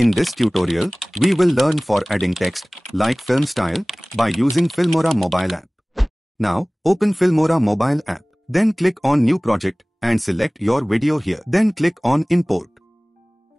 In this tutorial, we will learn for adding text, like film style, by using Filmora mobile app. Now, open Filmora mobile app. Then click on New Project and select your video here. Then click on Import.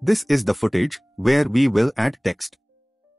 This is the footage where we will add text.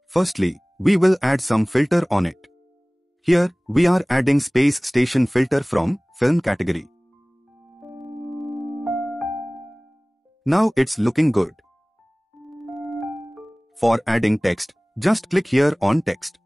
Firstly, we will add some filter on it. Here, we are adding space station filter from film category. Now it's looking good. For adding text, just click here on text.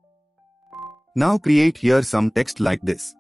Now create here some text like this.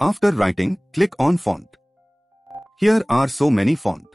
After writing, click on font. Here are so many font.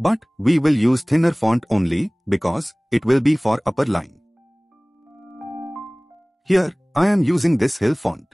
But we will use thinner font only because it will be for upper line. Here, I am using this hill font.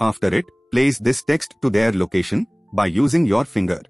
After it, place this text to their location by using your finger.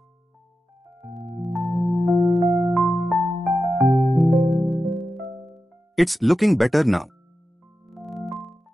It's looking better now.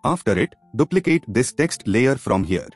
After it, duplicate this text layer from here.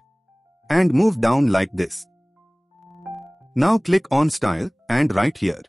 And move down like this. Now click on Style and write here.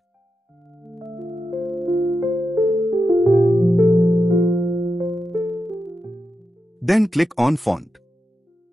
Then click on Font.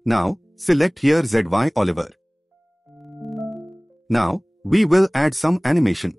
Now, select here ZY Oliver. Now, we will add some animation.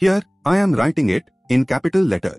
Here, I am writing it in capital letter.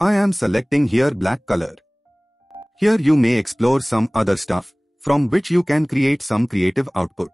I am selecting here black color. Here you may explore some other stuff, from which you can create some creative output.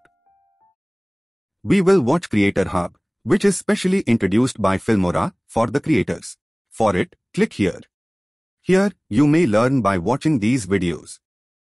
We will watch Creator Hub, which is specially introduced by Filmora for the creators. For it, click here. Here, you may learn by watching these videos,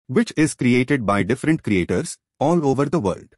which is created by different creators all over the world.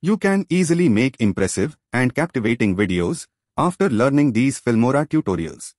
You can easily make impressive and captivating videos after learning these Filmora tutorials.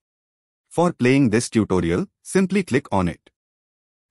For playing this tutorial, simply click on it.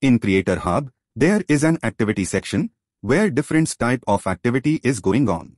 In Creator Hub, there is an activity section where different type of activity is going on.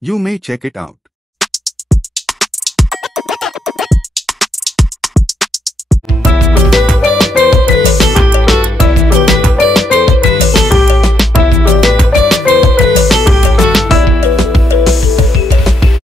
You may check it out.